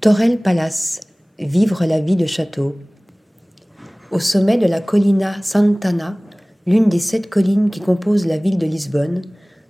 Torel Palace, vivre la vie de château. Au sommet de la Collina Santana, l'une des sept collines qui composent la ville de Lisbonne,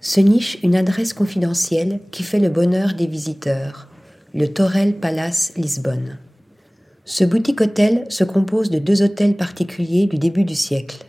se niche une adresse confidentielle qui fait le bonheur des visiteurs, le Torel Palace Lisbonne. Ce boutique-hôtel se compose de deux hôtels particuliers du début du siècle.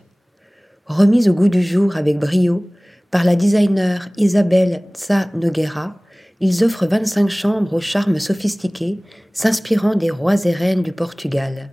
Remis au goût du jour avec brio par la designer Isabelle Tsa Noguera, ils offrent 25 chambres au charme sophistiqué, s'inspirant des rois et reines du Portugal.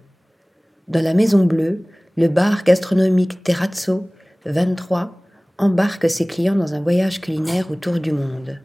Dans la Maison Bleue, le bar gastronomique Terrazzo 23 embarque ses clients dans un voyage culinaire autour du monde,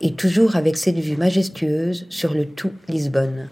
et toujours avec cette vue majestueuse sur le tout Lisbonne.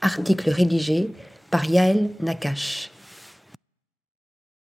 Article rédigé par Yael Nakache.